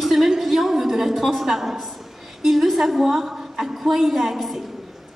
de la transparence. Il veut savoir à quoi il a accès,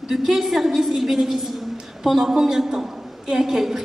de quels services il bénéficie, pendant combien de temps et à quel prix.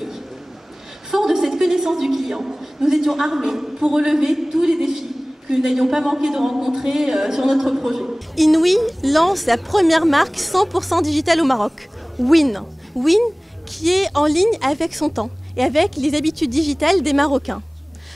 Fort de cette connaissance du client, nous étions armés pour relever tous les défis que nous n'ayons pas manqué de rencontrer euh, sur notre projet. Inouï lance la première marque 100% digitale au Maroc, Win. Win qui est en ligne avec son temps et avec les habitudes digitales des Marocains.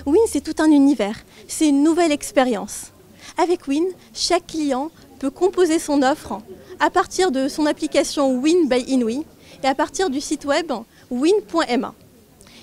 Win, c'est tout un univers, c'est une nouvelle expérience. Avec Win, chaque client peut composer son offre à partir de son application Win by Inouï et à partir du site web win.ma.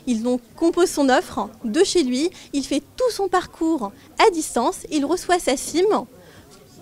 Il donc compose son offre de chez lui, il fait tout son parcours à distance, il reçoit sa SIM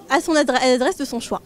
à son adresse de son choix.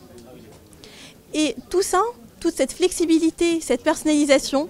Et tout ça, toute cette flexibilité, cette personnalisation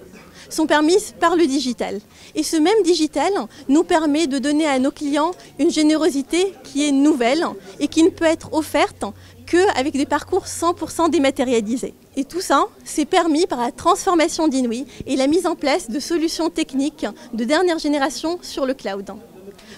sont permises par le digital. Et ce même digital nous permet de donner à nos clients une générosité qui est nouvelle et qui ne peut être offerte qu'avec des parcours 100% dématérialisés. Et tout ça, c'est permis par la transformation d'Inouï et la mise en place de solutions techniques de dernière génération sur le cloud.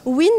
Win,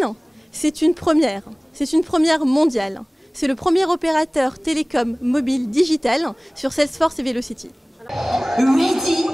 c'est une première, c'est une première mondiale. C'est le premier opérateur télécom mobile digital sur Salesforce et Velocity. Ready?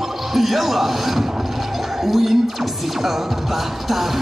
Yalla! Win, c'est imbattable.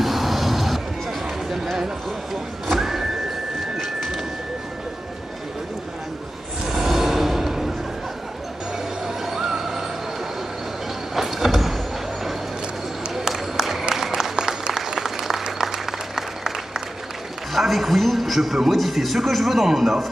Avec Win, je peux modifier ce que je veux dans mon offre,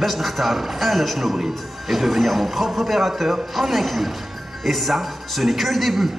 باش نختار انا شنو بغيت et devenir mon propre opérateur en un clic. Et ça, ce n'est que le début.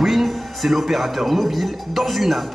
Win, c'est l'opérateur mobile dans une app.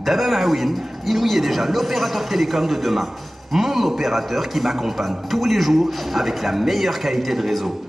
D'abord à Win, Inouï est déjà l'opérateur télécom de demain. Mon opérateur qui m'accompagne tous les jours avec la meilleure qualité de réseau.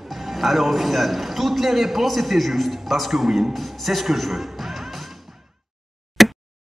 Alors au final, toutes les réponses étaient justes parce que Win, c'est ce que je veux.